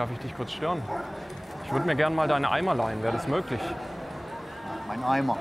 darf ich dich kurz stören? Ich würde mir gerne mal deine Eimer leihen, wäre das möglich? Mein Eimer.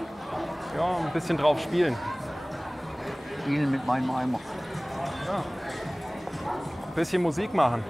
Ja, ein bisschen drauf spielen. Spielen mit meinem Eimer. Ein bisschen Musik machen.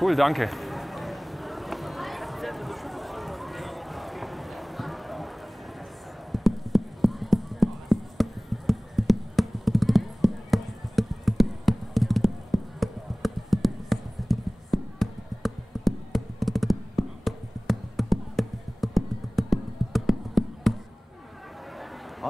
Cool, danke.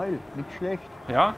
Heil, nicht schlecht. Ja?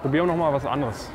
Probieren wir noch mal was anderes.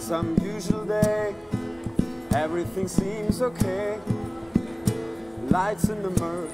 Some usual day, everything seems okay. Lights in the mirror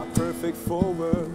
are perfect for work.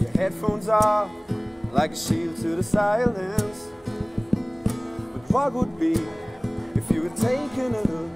Your headphones are like a shield to the silence. But what would be if you were taking a look?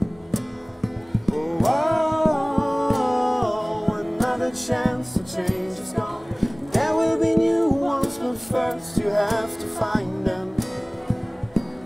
Oh, wow, another chance to change is gone. There will be new ones, but first you have to find them.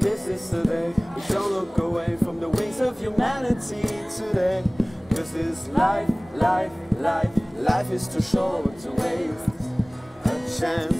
This is the day we don't look away from the wings of humanity today. Cause this life, life, life, life is too short to waste a chance.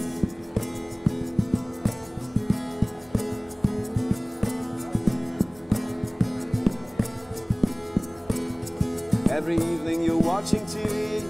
Every evening you're watching TV,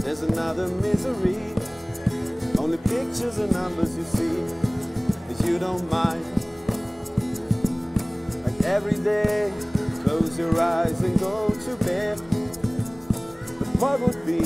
there's another misery. Only pictures and numbers you see, that you don't mind. Every day, close your eyes and go to bed. But what would be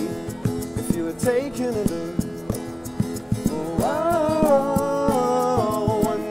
if you had taken a look? Oh,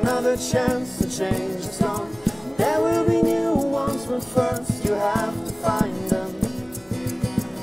another chance to change is gone. There will be new ones, but first you have to find them.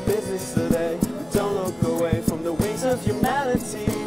This is the day, don't look away from the wings of humanity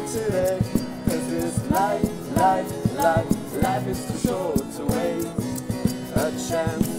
chance.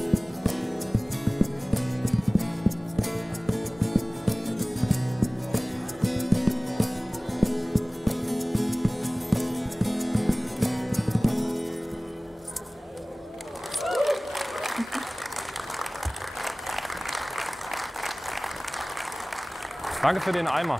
Danke für den Eimer.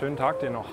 Schönen Tag dir noch.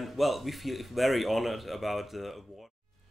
And well, we feel very honored about the award.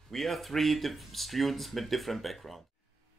We are three diff- students with different backgrounds.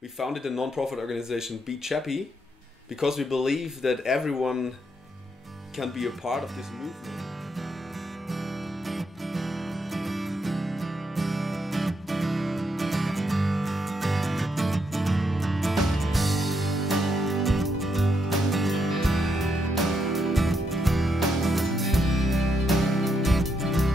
We founded a non-profit organization, Be japy, because we believe that everyone can be a part of this movement.